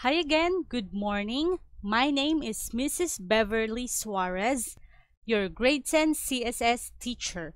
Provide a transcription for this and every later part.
Hi again, good morning. My name is Mrs. Beverly Suarez, your grade 10 CSS teacher.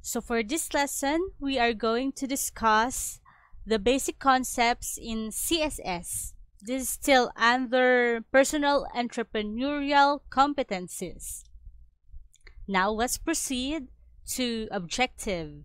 So for this lesson, we are going to discuss the basic concepts in CSS. This is still under personal entrepreneurial competencies. Now let's proceed to objective.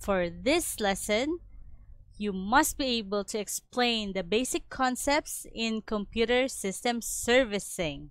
For this lesson, you must be able to explain the basic concepts in computer system servicing.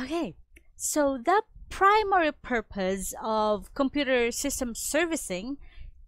Okay, so the primary purpose of computer system servicing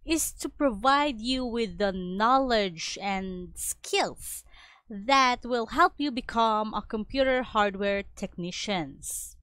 is to provide you with the knowledge and skills that will help you become a computer hardware technicians.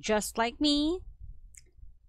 Just like me,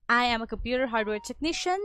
I am a computer hardware technician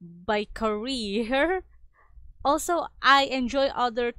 by career. Also, I enjoy other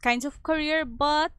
kinds of career, but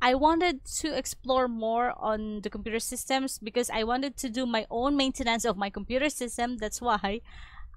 I wanted to explore more on the computer systems because I wanted to do my own maintenance of my computer system. That's why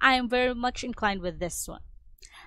I am very much inclined with this one.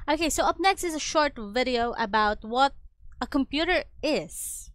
Okay, so up next is a short video about what a computer is.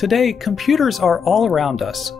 Today, computers are all around us.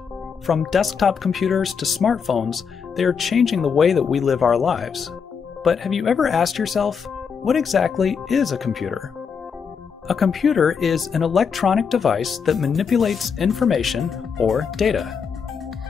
From desktop computers to smartphones, they are changing the way that we live our lives. But have you ever asked yourself, what exactly is a computer? A computer is an electronic device that manipulates information or data.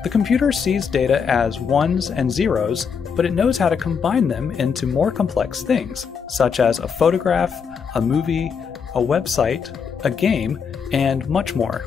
The computer sees data as ones and zeros, but it knows how to combine them into more complex things, such as a photograph, a movie, a website, a game, and much more.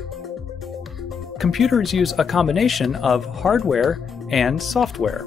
Computers use a combination of hardware and software.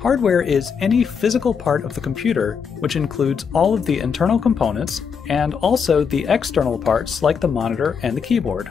Hardware is any physical part of the computer, which includes all of the internal components and also the external parts like the monitor and the keyboard.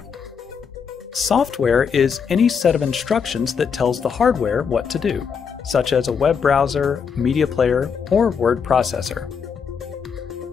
Software is any set of instructions that tells the hardware what to do, such as a web browser, media player, or word processor.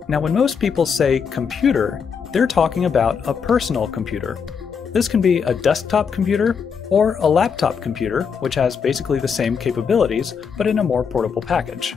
Now, when most people say computer, they're talking about a personal computer. This can be a desktop computer or a laptop computer, which has basically the same capabilities but in a more portable package.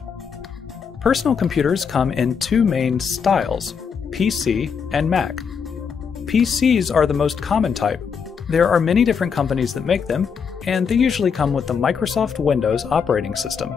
Personal computers come in two main styles PC and Mac. PCs are the most common type. There are many different companies that make them, and they usually come with the Microsoft Windows operating system.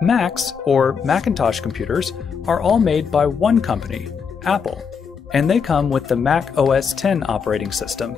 Macs, or Macintosh computers, are all made by one company, Apple, and they come with the Mac OS X operating system.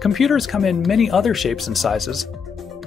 Computers come in many other shapes and sizes.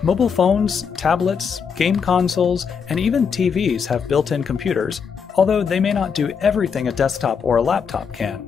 Mobile phones, tablets, game consoles, and even TVs have built in computers, although they may not do everything a desktop or a laptop can.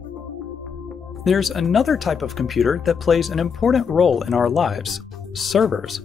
There's another type of computer that plays an important role in our lives servers.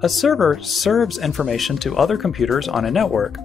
A server serves information to other computers on a network,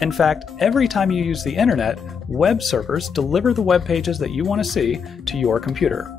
in fact, every time you use the internet, web servers deliver the web pages that you want to see to your computer.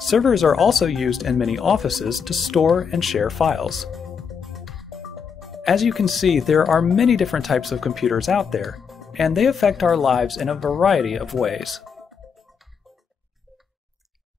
Servers are also used in many offices to store and share files. As you can see, there are many different types of computers out there, and they affect our lives in a variety of ways.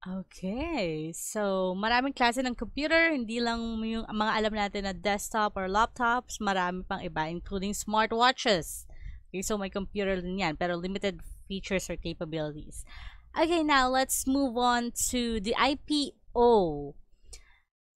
Okay. So, maraming klase ng computer. Hindi lang yung mga alam natin na desktop or laptops. Marami pang iba, including smartwatches. Okay, so may computer din yan, pero limited features or capabilities. Okay, now let's move on to the IPO.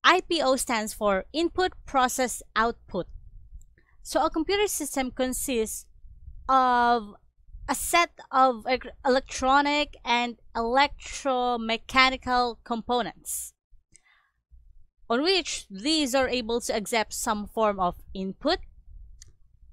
IPO stands for Input Process Output. So, a computer system consists of a set of electronic and electromechanical components on which these are able to accept some form of input,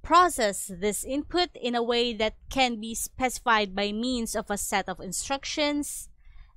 process this input in a way that can be specified by means of a set of instructions,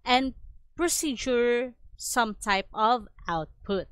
and procedure some type of output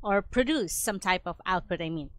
or produce some type of output I mean.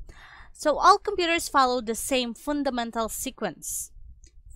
So all computers follow the same fundamental sequence.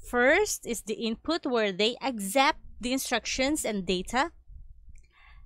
First is the input where they accept the instructions and data.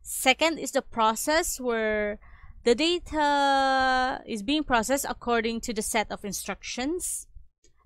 Second is the process where the data is being processed according to the set of instructions.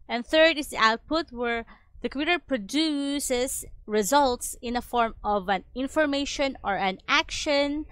And third is the output where the computer produces results in a form of an information or an action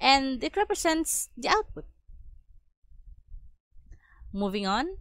and it represents the output. Moving on,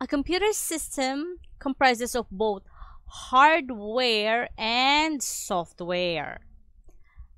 a computer system comprises of both hardware and software.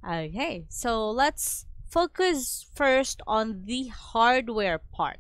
Okay, so let's focus first on the hardware part.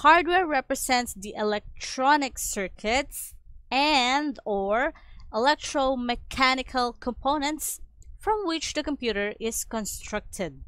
Hardware represents the electronic circuits and or electromechanical components from which the computer is constructed.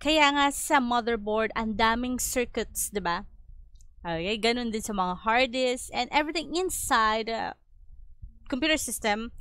Kaya nga sa motherboard, ang daming circuits, di ba? Okay, ganun din sa mga hard disk and everything inside a computer system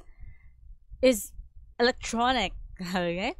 is electronic. Okay?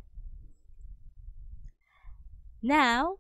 Now,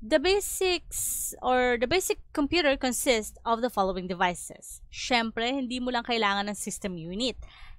the basics or the basic computer consists of the following devices. Syempre, hindi mo lang kailangan ng system unit.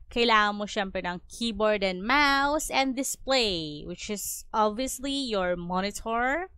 Kailangan mo syempre ng keyboard and mouse and display, which is obviously your monitor,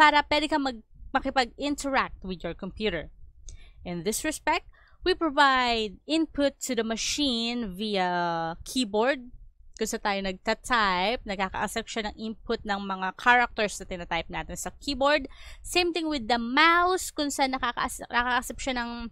para pwede ka mag makipag-interact with your computer. In this respect, we provide input to the machine via keyboard, kung sa tayo nagta-type, nagkaka-accept siya ng input ng mga characters na tinatype natin sa keyboard. Same thing with the mouse, kung saan nakaka-accept siya ng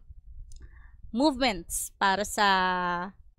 movements para sa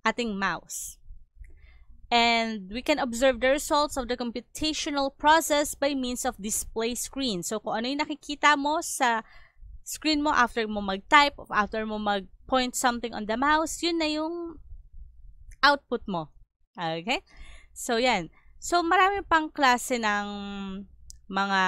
ating mouse. And we can observe the results of the computational process by means of display screen. So, kung ano yung nakikita mo sa screen mo after mo mag-type, after mo mag-point something on the mouse, yun na yung output mo. Okay? So, yan. So, marami pang klase ng mga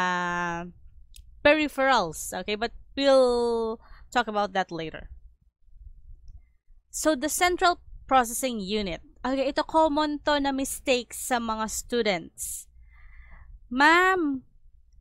peripherals. Okay? But we'll talk about that later. So, the central processing unit. Okay, ito common to na mistake sa mga students. Ma'am,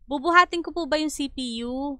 bubuhatin ko po ba yung CPU?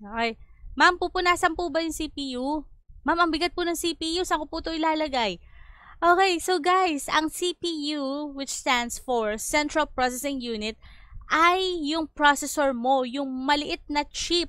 Okay. Ma'am, pupunasan po ba yung CPU? Ma'am, ang bigat po ng CPU, saan ko po ito ilalagay? Okay, so guys, ang CPU, which stands for Central Processing Unit, ay yung processor mo, yung maliit na chip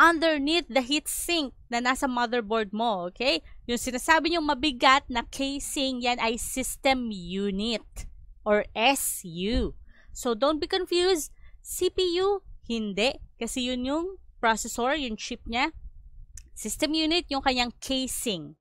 underneath the heatsink na nasa motherboard mo, okay? Yung sinasabi yung mabigat na casing, yan ay system unit or SU. So, don't be confused. CPU, hindi. Kasi yun yung processor, yung chip niya. System unit, yung kanyang casing.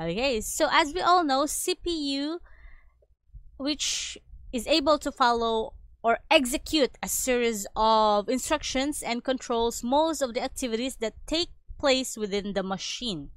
Okay, so as we all know, CPU, which is able to follow or execute a series of instructions and controls most of the activities that take place within the machine.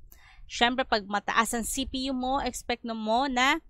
Siyempre, pag mataas ang CPU mo, expect na mo na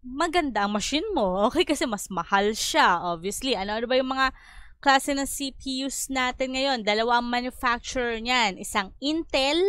maganda ang machine mo. Okay, kasi mas mahal siya, obviously. Ano, ano ba yung mga klase ng CPUs natin ngayon? Dalawa ang manufacturer niyan. Isang Intel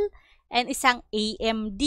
and isang AMD.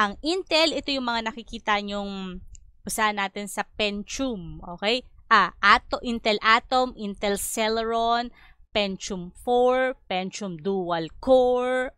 Ang Intel, ito yung mga nakikita nyong usahan natin sa Pentium, okay? Ah, Ato, Intel Atom, Intel Celeron, Pentium 4, Pentium Dual Core,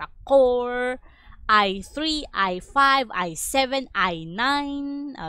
Octa-core, i3, i5, i7, i9.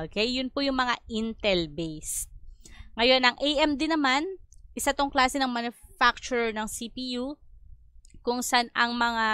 Okay, yun po yung mga Intel-based. Ngayon, ang AMD naman, isa tong klase ng manufacturer ng CPU kung saan ang mga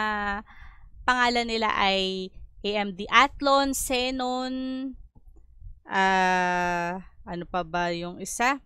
pangalan nila ay AMD Athlon, Xenon, uh, ano pa ba yung isa?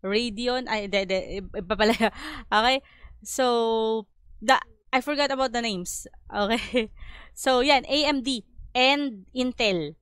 Radeon, ay, de, de, iba pala. Okay? So, the, I forgot about the names. Okay? So, yan, AMD and Intel.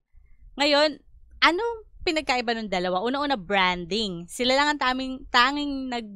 Ngayon, ano pinagkaiba ng dalawa? Una-una, branding. Sila lang ang taming, tanging nag,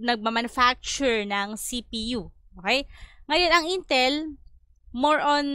nagmamanufacture ng CPU. Okay? Ngayon, ang Intel, more on,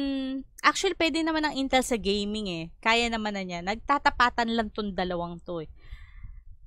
actually, pwede naman ang Intel sa gaming eh. Kaya naman na niya. Nagtatapatan lang tong dalawang to eh.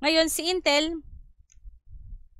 Ngayon, si Intel,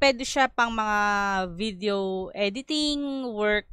pwede siya pang mga video editing, work,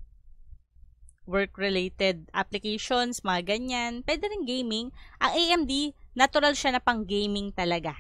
work-related applications, mga ganyan. Pwede rin gaming. Ang AMD, natural siya na pang gaming talaga.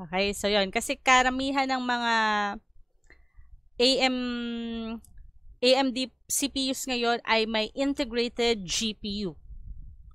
Okay, so yon Kasi karamihan ng mga AM AMD CPUs ngayon ay may integrated GPU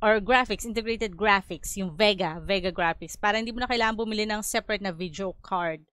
or graphics, integrated graphics, yung Vega, Vega graphics, para hindi mo na kailangan bumili ng separate na video card.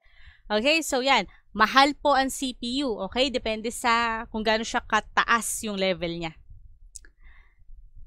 Okay, so yan. Mahal po ang CPU, okay? Depende sa kung gaano siya kataas yung level niya.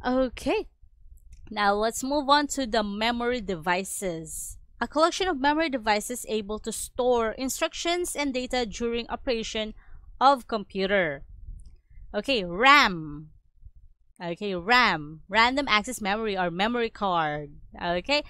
Okay. Now, let's move on to the memory devices. A collection of memory devices able to store instructions and data during operation of computer. Okay, RAM. Okay, RAM. Random access memory or memory card. Okay?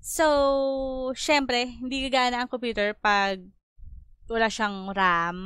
So, syempre, hindi gagana ang computer pag wala siyang RAM.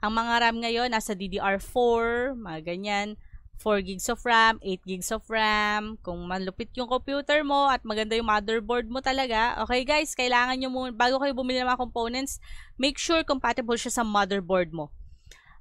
Ang mga RAM ngayon, nasa DDR4, mga ganyan. 4 gigs of RAM, 8 gigs of RAM. Kung malupit yung computer mo at maganda yung motherboard mo talaga, okay guys, kailangan nyo muna, bago kayo bumili ng mga components, make sure compatible siya sa motherboard mo.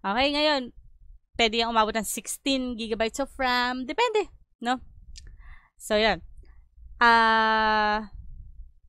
Okay, ngayon, pwede yung umabot ng 16 gigabytes of RAM. Depende, no? So, yan. Uh,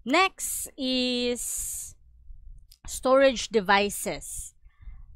next is storage devices.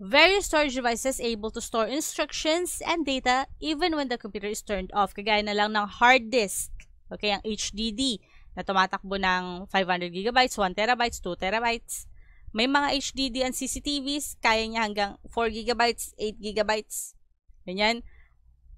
Various storage devices able to store instructions and data even when the computer is turned off. Kagaya na lang ng hard disk. Okay, ang HDD na tumatakbo ng 500 gigabytes, 1 terabytes, 2 terabytes. May mga HDD and CCTVs, kaya niya hanggang 4 gigabytes, 8 gigabytes. Ganyan.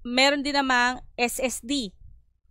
Meron din namang SSD,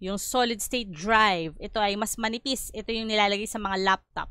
yung solid state drive. Ito ay mas manipis. Ito yung nilalagay sa mga laptop.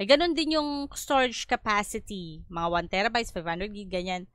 May ganun din yung storage capacity. Mga 1 terabytes, 500 gig, ganyan.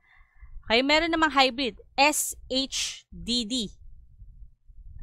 Okay, meron namang hybrid. SHDD.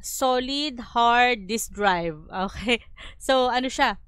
Solid Hard Disk Drive. Okay. So, ano siya?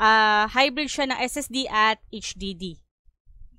Uh, hybrid siya ng SSD at HDD.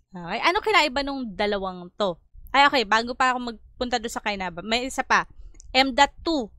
Okay. Ano kinaiba nung dalawang to? Ay, okay. Bago pa ako magpunta doon sa kainaba, may isa pa. M.2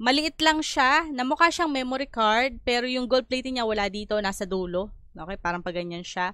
Maliit lang siya, na mukha siyang memory card, pero yung gold plating niya wala dito, nasa dulo. Okay, parang pa ganyan siya.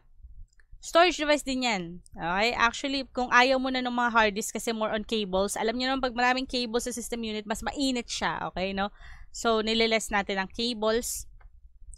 Storage device din yan. Okay, actually, kung ayaw mo na ng mga hard disk kasi more on cables, alam niyo naman pag maraming cables sa system unit, mas mainit siya. Okay, no? So, nililess natin ang cables.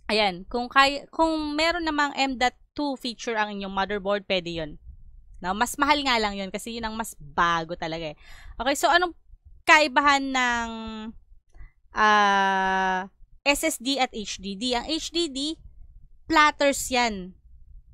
Ayan, kung, kaya, kung meron namang M.2 feature ang inyong motherboard, pwede yun. No, mas mahal nga lang yun kasi yun ang mas bago talaga eh. Okay, so anong kaibahan ng uh, ah, SSD at HDD. Ang HDD, platters yan.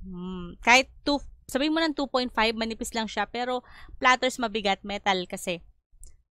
Hmm, kahit 2, sabihin mo ng 2.5, manipis lang siya, pero platters mabigat, metal kasi.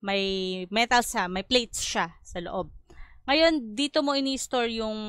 May metal sa, may plates siya sa loob. Ngayon, dito mo ini-store yung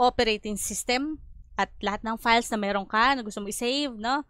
operating system at lahat ng files na meron ka, na gusto mo i-save, no?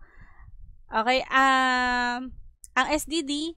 Okay, um, ang SDD,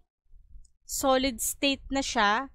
solid state na siya,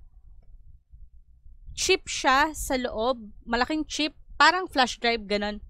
chip siya sa loob, malaking chip, parang flash drive ganun.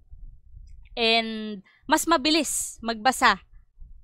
And mas mabilis magbasa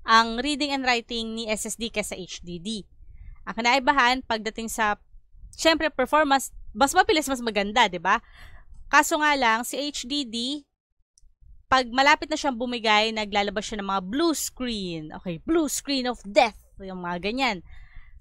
ang reading and writing ni SSD kaysa HDD. Ang kinaibahan pagdating sa syempre performance, mas mabilis, mas maganda, 'di ba? Kaso nga lang si HDD pag malapit na siyang bumigay, naglalabas siya ng mga blue screen. Okay, blue screen of death, yung mga ganyan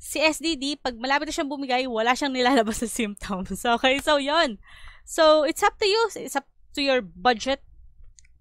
si SDD, pag malapit na siyang bumigay, wala siyang nilalabas na symptoms. Okay, so yon So, it's up to you. It's up to your budget.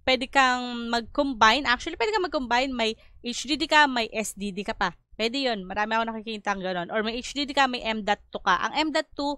Pwede kang mag-combine. Actually, pwede kang mag-combine. May HDD ka, may SDD ka pa. Pwede yon Marami ako nakikita ng gano'n. Or may HDD ka, may M.2 ka. Ang M.2,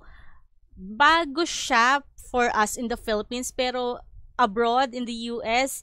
bago siya for us in the Philippines, pero abroad, in the US,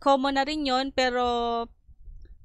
common na rin yon pero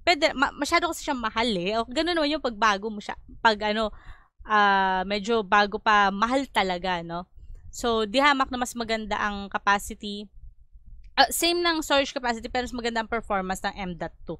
pwede, ma- masyado kasi siya mahal eh. O, ganun naman yung pagbago mo siya. Pag ano, uh, medyo bago pa, mahal talaga, no? So, di hamak na mas maganda ang capacity. Uh, same ng storage capacity, pero mas maganda ang performance ng M.2.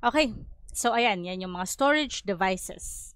Okay. So, ayan. Yan yung mga storage devices.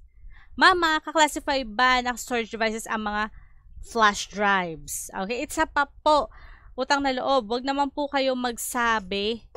Mama, kaklasify ba ng storage devices ang mga flash drives? Okay. It's a pa po. Utang na loob. Huwag naman po kayo magsabi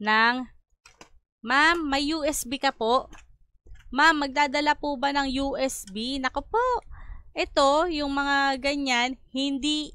ng Ma'am, may USB ka po? Ma'am, magdadala po ba ng USB? Nako po, ito, yung mga ganyan, hindi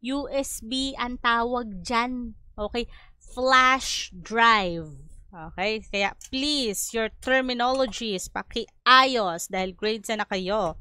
USB ang tawag dyan. Okay? Flash drive. Okay? Kaya please, your terminologies, pakiayos dahil grades na kayo.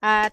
At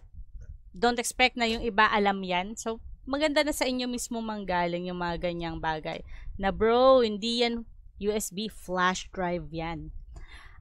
don't expect na yung iba alam yan. So, maganda na sa inyo mismo manggaling yung mga ganyang bagay. Na bro, hindi yan USB flash drive yan.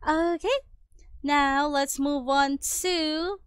Okay, now let's move on to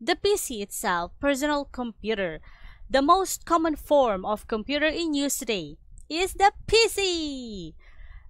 the PC itself, personal computer. The most common form of computer in use today. is the PC.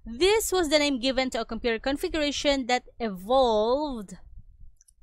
This was the name given to a computer configuration that evolved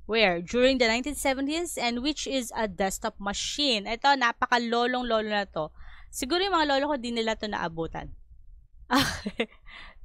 where during the 1970s and which is a desktop machine. Ito, napaka-lolong-lolo na to. Siguro yung mga lolo ko, di nila to naabutan.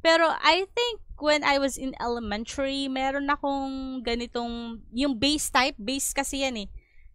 Pero I think when I was in elementary, meron akong ganitong, yung base type, base kasi yan eh.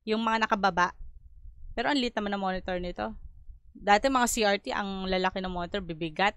Yung mga nakababa. Pero ang liit naman na monitor nito. Dati mga CRT, ang lalaki ng monitor, bibigat.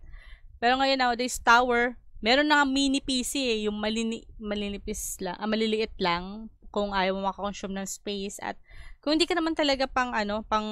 Pero ngayon nowadays, tower, meron na mini PC eh, yung malini, malinipis lang, ah, maliliit lang kung ayaw mo makakonsume ng space at kung hindi ka naman talaga pang ano, pang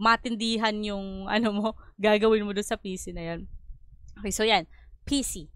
matindihan yung ano mo, gagawin mo doon sa PC na yan. Okay, so yan, PC.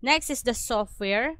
Next is the software.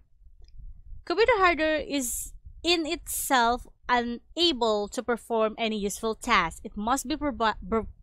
Computer hardware is in itself unable to perform any useful task. It must be provi-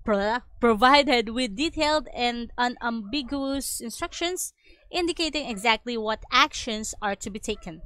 pro- provided with detailed and unambiguous instructions indicating exactly what actions are to be taken.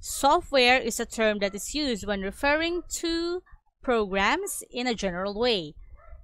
Software is a term that is used when referring to programs in a general way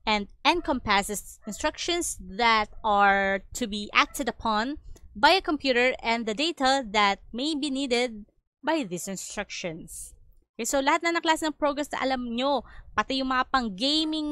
and encompasses instructions that are to be acted upon by a computer and the data that may be needed by these instructions. Okay, so lahat na ng klase ng programs na alam nyo, pati yung mga pang-gaming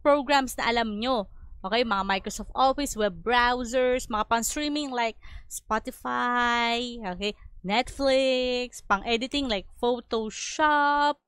programs na alam nyo, okay, mga Microsoft Office, web browsers, mga pang-streaming like Spotify, okay, Netflix, pang-editing like Photoshop,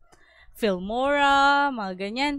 Filmora, mga ganyan.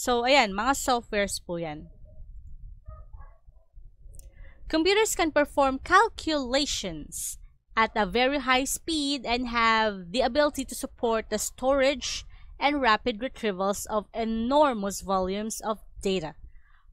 So, ayan, mga softwares po yan. Computers can perform calculations at a very high speed and have the ability to support the storage and rapid retrievals of enormous volumes of data.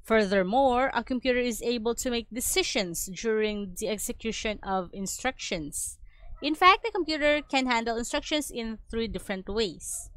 Furthermore, a computer is able to make decisions during the execution of instructions. In fact, a computer can handle instructions in three different ways.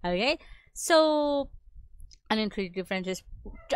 Okay? So, ano yung three different ways?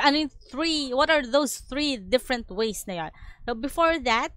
Ano yung three, what are those three different ways na yan? So, before that,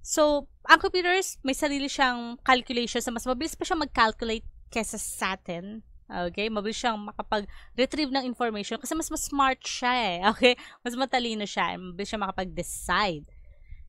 So, ang computers, may sarili siyang calculation sa mas mabilis pa siya mag-calculate kesa sa atin. Okay? Mabilis siyang makapag-retrieve ng information kasi mas mas smart siya eh. Okay? Mas matalino siya. Mabilis siya makapag-decide.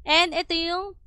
And ito yung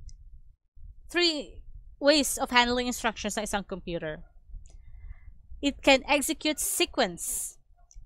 three ways of handling instructions ng isang computer. It can execute sequence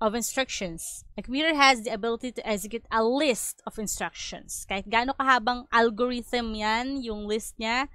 of instructions. A computer has the ability to execute a list of instructions. Kahit gaano kahabang algorithm yan, yung list niya,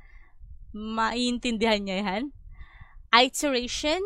maiintindihan niya yan. Iteration,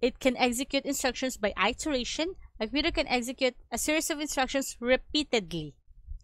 it can execute instructions by iteration. A computer can execute a series of instructions repeatedly.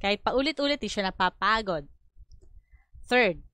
Kahit paulit-ulit, di siya napapagod. Third,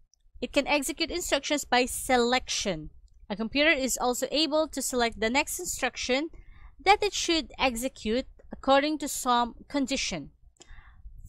it can execute instructions by selection. A computer is also able to select the next instruction that it should execute according to some condition.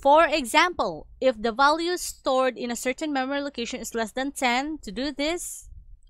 For example, if the value stored in a certain memory location is less than 10, to do this,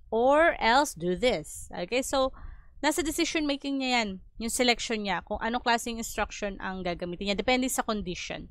or else do this. Okay, so, nasa decision making niya yan, yung selection niya, kung anong klaseng instruction ang gagamitin niya, depende sa condition.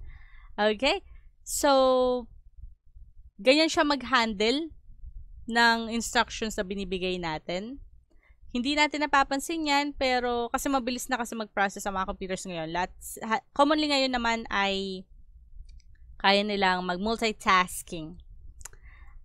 Okay, so, ganyan siya mag-handle ng instructions na binibigay natin. Hindi natin napapansin yan, pero kasi mabilis na kasi mag-process ang mga computers ngayon. Lahat, commonly ngayon naman ay kaya nilang mag-multitasking.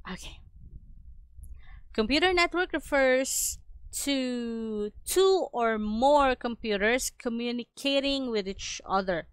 Okay. Computer network refers to two or more computers communicating with each other.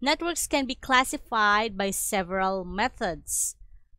Networks can be classified by several methods,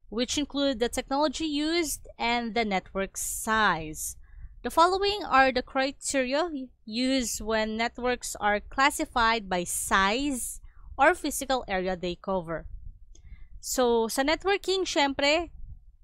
which include the technology used and the network size. The following are the criteria used when networks are classified by size or physical area they cover. So, sa networking, syempre,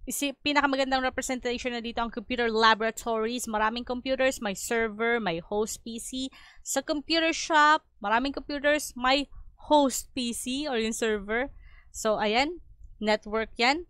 isi, pinakamagandang representation na dito ang computer laboratories. Maraming computers, may server, may host PC. Sa computer shop, maraming computers, may host PC or yung server. So, ayan, network yan.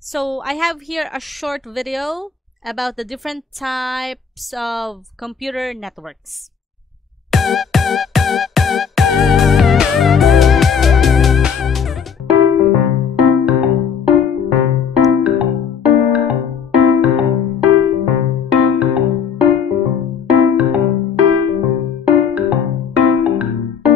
So, I have here a short video about the different types of computer networks.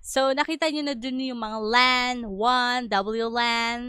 So, nakita nyo na dun yung mga LAN, WAN, WLAN.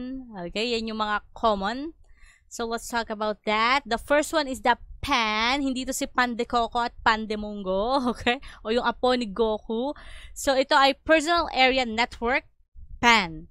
Okay, yan yung mga common. So, let's talk about that. The first one is the PAN. Hindi to si Pande Coco at Pande Mungo. Okay? O yung apo ni Goku. So, ito ay Personal Area Network, PAN.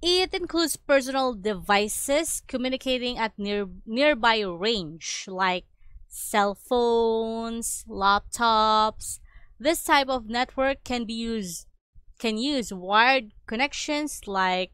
It includes personal devices communicating at near, nearby range like cell phones, laptops, This type of network can be used can use wired connections like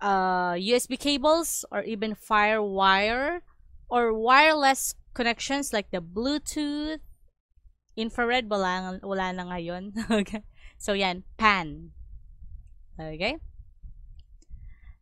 uh, USB cables or even firewire or wireless connections like the Bluetooth, infrared wala, wala na ngayon. okay. So yan, PAN. Okay.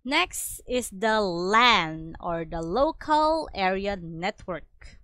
Next is the LAN or the local area network.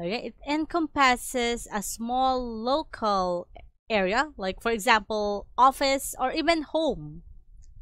Okay, it encompasses a small local area, like for example, office or even home.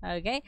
Okay?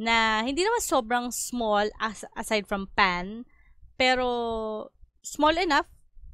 Na hindi naman sobrang small as, aside from PAN, pero small enough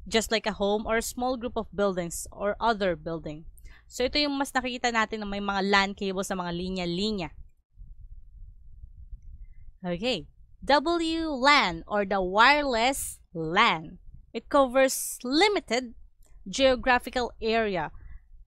just like a home or a small group of buildings or other building. So ito yung mas nakikita natin na may mga LAN cables sa mga linya-linya. Okay. WLAN or the wireless LAN. It covers limited geographical area.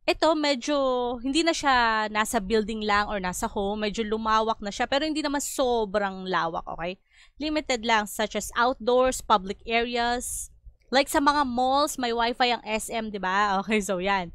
Ito, medyo, hindi na siya nasa building lang or nasa home. Medyo lumawak na siya, pero hindi naman sobrang lawak, okay? Limited lang, such as outdoors, public areas. Like sa mga malls, may wifi ang SM, di ba? Okay, so yan.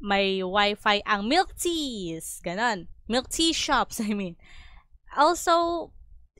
May wifi ang milk teas. Ganon. Milk tea shops, I mean. Also,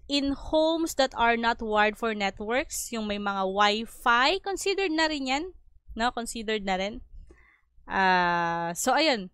in homes that are not wired for networks, yung may mga Wi-Fi, considered na rin yan. No? Considered na rin. Uh, so, ayun.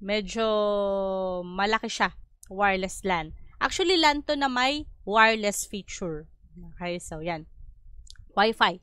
Medyo malaki siya. Wireless LAN. Actually, LAN to na may wireless feature. Okay, so yan. Wi-Fi.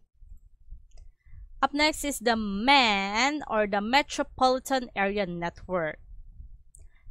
Up next is the MAN or the Metropolitan Area Network.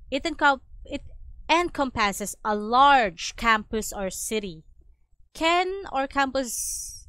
It, it encompasses a large campus or city. Ken or campus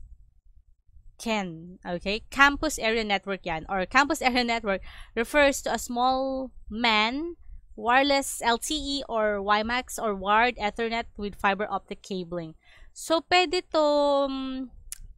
Ken, okay? Campus area network yan or campus area network refers to a small MAN, wireless LTE or WiMAX or wired Ethernet with fiber optic cabling. So, pwede to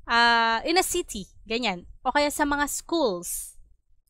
uh, in a city, ganyan. O kaya sa mga schools,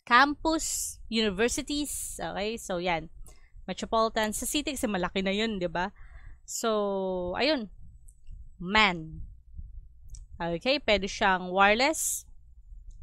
campus, universities, okay? So, yan metropolitan. Sa city kasi malaki na yun, di ba? So, ayun. Man. Okay, pwede siyang wireless.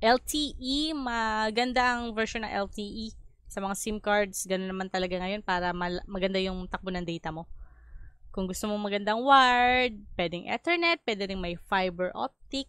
LTE, maganda ang version ng LTE. Sa mga SIM cards, ganun naman talaga ngayon para maganda yung takbo ng data mo. Kung gusto mo magandang wired, pwedeng Ethernet, pwede rin may fiber optic.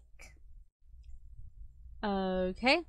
Okay.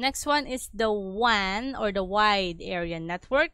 Next one is the WAN or the Wide Area Network.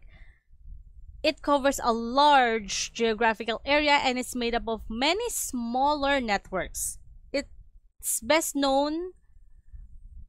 It covers a large geographical area and is made up of many smaller networks. Its best known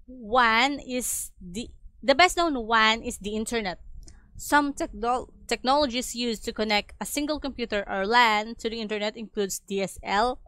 one is the the best known one is the internet. Some techno technologies used to connect a single computer or LAN to the internet includes DSL,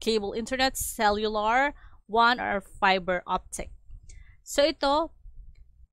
cable internet, cellular, one or fiber optic. So ito,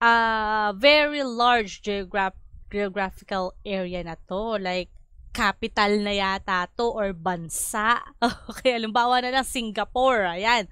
a uh, very large geographic geographical area na to. Like, capital na yata to or bansa. Okay, halimbawa na lang Singapore. Ayan.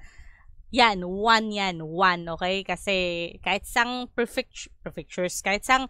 Yan, one yan. One, okay? Kasi kahit sang prefecture, prefectures, kahit sang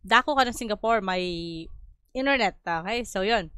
dako ka ng Singapore, may internet. Okay? So, yun.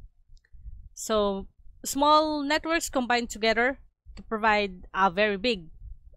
So, small networks combined together to provide a very big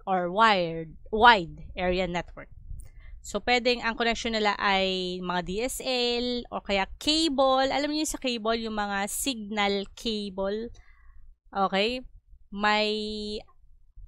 or wide, wide area network. So, pwedeng ang connection nila ay mga DSL o kaya cable. Alam niyo sa cable, yung mga signal cable. Okay? May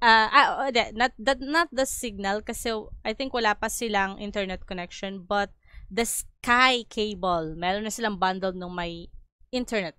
uh, ah, not, that, not the signal kasi I think wala pa silang internet connection but the sky cable. Meron na silang bundle ng may internet.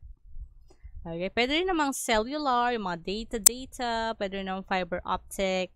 Okay, pwede rin namang cellular, yung mga data-data, pwede rin namang fiber optic.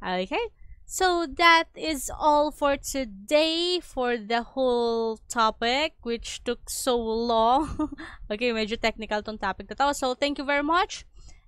Okay? So that is all for today for the whole topic which took so long. okay, medyo technical tong topic to. So thank you very much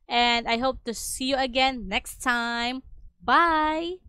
and I hope to see you again next time. Bye!